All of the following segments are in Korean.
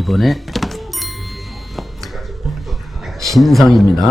이번에 신상입니다.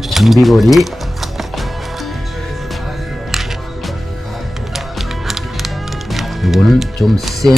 장비거리 요거는 좀 센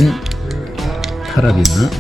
카라비나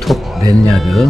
톱 랜야드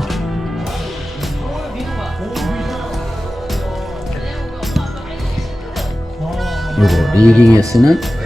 요거 리깅에 쓰는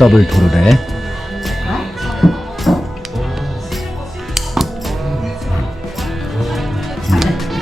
더블 도르래.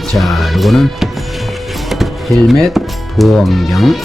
자 요거는 헬멧 보호안경.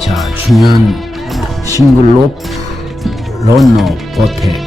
자 중요한 싱글롭 러너 어택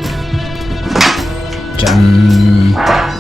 짠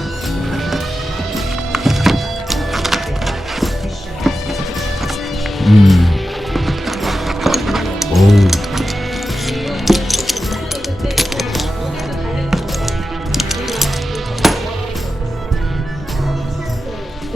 오우.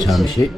잠시